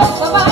ばそ